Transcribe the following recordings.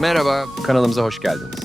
Merhaba, kanalımıza hoş geldiniz.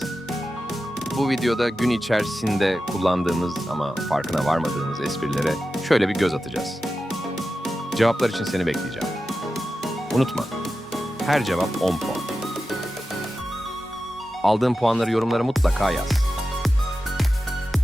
Bu videoda gün içerisinde kullandığımız ama farkına varmadığımız esprilere şöyle bir göz atacağız. Cevaplar için seni bekleyeceğim. Unutma, her cevap 10 puan. Aldığın puanları yorumlara mutlaka yaz.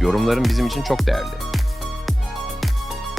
Yorumların bizim için çok değerli.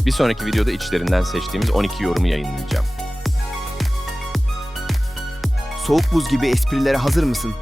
Bir sonraki videoda içlerinden seçtiğimiz 12 yorumu yayınlayacağım. Soğuk buz gibi esprilere hazır mısın?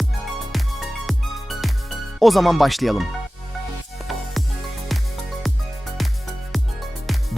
O zaman başlayalım.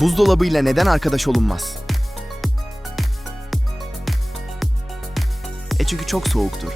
Buzdolabıyla neden arkadaş olunmaz? E çünkü çok soğuktur.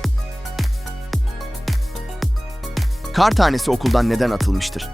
Kar tanesi okuldan neden atılmıştır?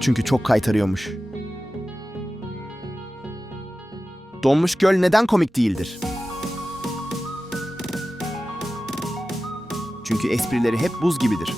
Çünkü çok kaytarıyormuş. Donmuş göl neden komik değildir? Çünkü esprileri hep buz gibidir.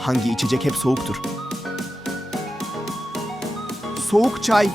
Hangi içecek hep soğuktur? Soğuk çay.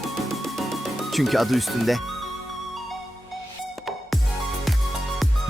Çünkü adı üstünde.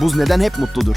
Buz neden hep mutludur?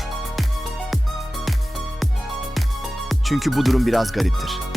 Çünkü bu durum biraz gariptir.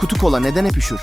Kutu kola neden hep üşür?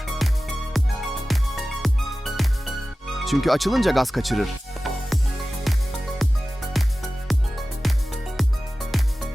Çünkü açılınca gaz kaçırır.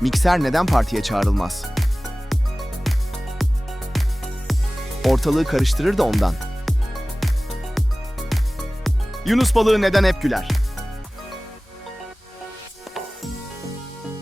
Mikser neden partiye çağrılmaz? Ortalığı karıştırır da ondan. Yunus balığı neden hep güler?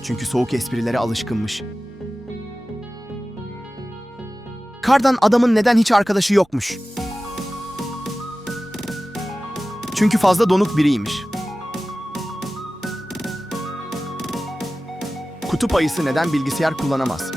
Çünkü soğuk esprilere alışkınmış. Kardan adamın neden hiç arkadaşı yokmuş? Çünkü fazla donuk biriymiş. Kutup ayısı neden bilgisayar kullanamaz?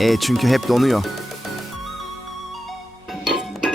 E çünkü hep donuyor.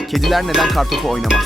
Kediler neden kartopu oynamaz?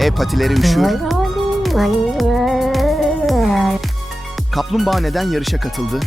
E patileri üşür. Kaplumbağa neden yarışa katıldı?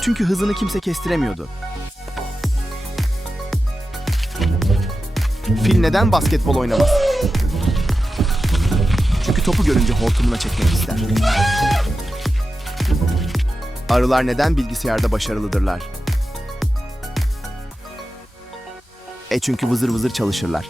Çünkü hızını kimse kestiremiyordu. Fil neden basketbol oynamaz? Çünkü topu görünce hortumuna çekmek ister. Arılar neden bilgisayarda başarılıdırlar? E çünkü vızır vızır çalışırlar.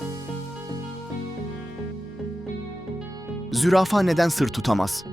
Zürafa neden sır tutamaz?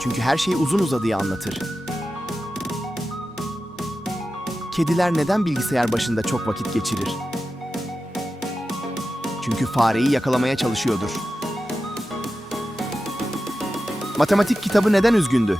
Çünkü her şey uzun uzadıya anlatır. Kediler neden bilgisayar başında çok vakit geçirir? Çünkü fareyi yakalamaya çalışıyordur. Matematik kitabı neden üzgündü?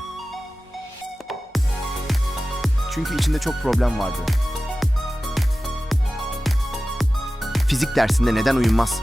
Çünkü içinde çok problem vardı. Fizik dersinde neden uyunmaz?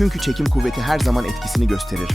Çünkü çekim kuvveti her zaman etkisini gösterir.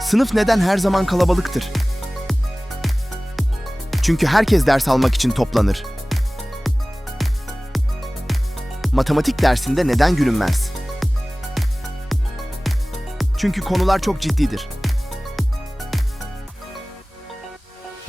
Sınıf neden her zaman kalabalıktır? Çünkü herkes ders almak için toplanır. Matematik dersinde neden gülünmez? Çünkü konular çok ciddidir.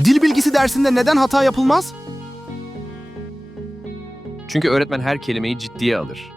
Dil bilgisi dersinde neden hata yapılmaz? Çünkü öğretmen her kelimeyi ciddiye alır.